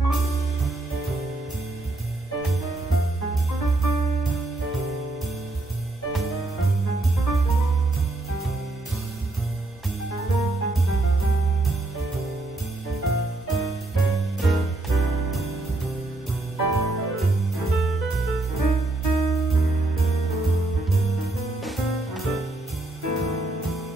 Bye.